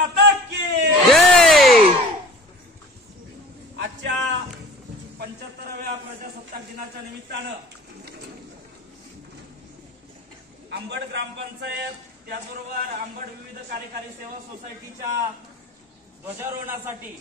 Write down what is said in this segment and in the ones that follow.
माता की आजच्या पंच्याहत्तराव्या प्रजासत्ताक दिनाच्या निमित्तानं आंबड ग्रामपंचायत त्याचबरोबर आंबड विविध कार्यकारी सेवा सोसायटीच्या ध्वजारोहणासाठी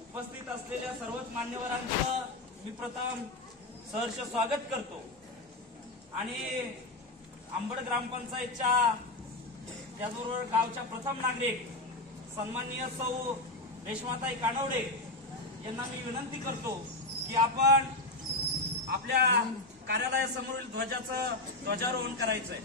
उपस्थित असलेल्या सर्वच मान्यवरांचं मी प्रथम सहर्ष स्वागत करतो. आणि आंबड ग्रामपंचायतच्या त्याचबरोबर गावच्या प्रथम नागरिक सन्माननीय सौ रेश्माताई कानवडे यांना मी विनंती करतो की आपण आपल्या कार्यालयासमोरील ध्वजाचं ध्वजारोहण करायचंय.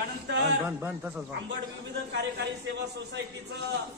यानंतर बंद बंद तसंच बंद. आंबड विविध कार्यकारी सेवा सोसायटीचं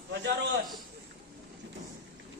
ध्वजारोहण.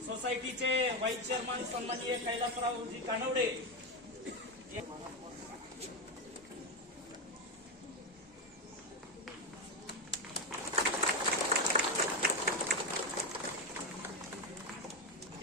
सोसायटीचे व्हाईस चेअरमन सन्माननीय कैलासरावजी कानवडे.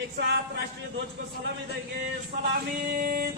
एक साथ राष्ट्रीय ध्वज को सलामी देंगे। सलामी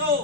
दो।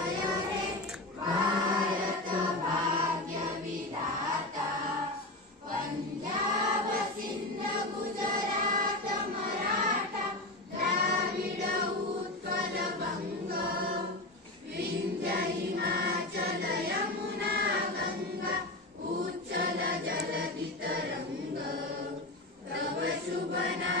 सुबना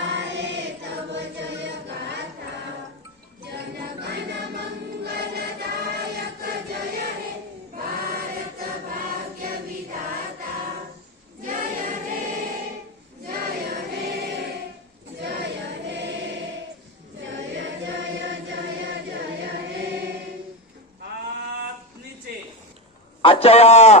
आजच्या या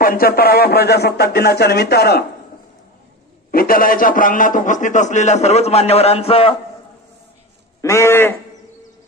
पंच्याहत्तराव्या प्रजासत्ताक दिनाच्या निमित्तानं विद्यालयाच्या प्रांगणात उपस्थित असलेल्या सर्वच मान्यवरांचं मी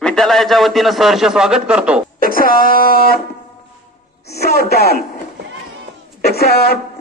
विद्यालयाच्या वतीनं सहर्ष स्वागत करतो. एक साथ सावधान. एक साथ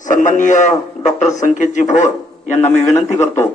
सर्व डॉक्टर संकेत जी भोर यांना मी विनंती करतो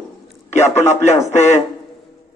की आपण आपल्या हस्ते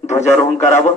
ध्वजारोहण करावं.